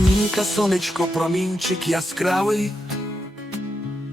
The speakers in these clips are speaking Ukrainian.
Вероніка, сонечко, промінчик яскравий.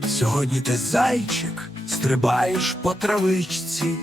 Сьогодні ти зайчик, стрибаєш по травичці,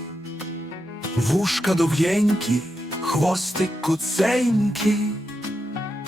вушка довгенькі, хвостик куценький,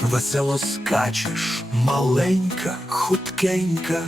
весело скачеш, маленька, хуткенька.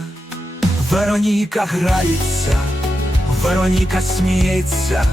Вероніка грається, Вероніка сміється,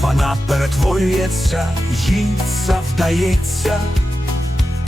вона перетворюється, їй це вдається.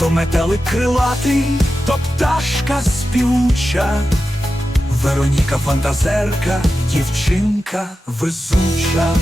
То метелик крилатий, то пташка співуча, Вероніка фантазерка, дівчинка везуча.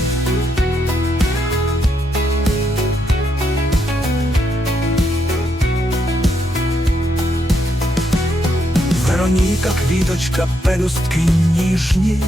Вероніка, квіточка, пелюстки ніжні,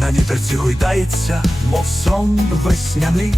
на вітерці гойдається, мов сон весняний.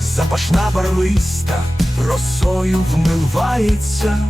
Запашна барвиста росою вмивається,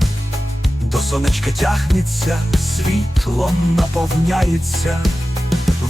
до сонечка тягнеться, світлом наповняється,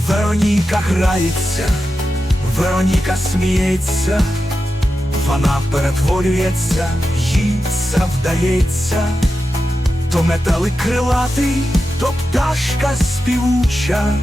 Вероніка грається, Вероніка сміється, вона перетворюється, їй це вдається, то метелик крилатий, то пташка співуча.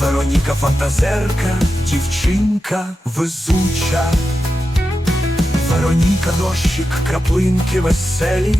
Вероніка фантазерка, дівчинка везуча. Вероніка дощик, краплинки веселі,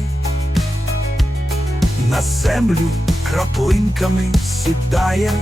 на землю краплинками сідає,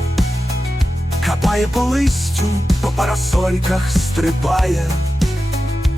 капає по листю, по парасольках стрибає,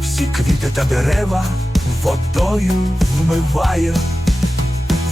всі квіти та дерева водою вмиває.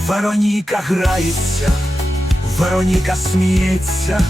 Вероніка грається, Вероніка сміється,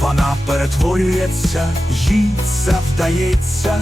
вона перетворюється, їй це вдається.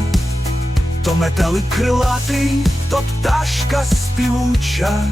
То метелик крилатий, то пташка співуча,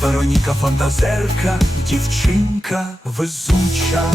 Вероніка фантазерка, дівчинка везуча.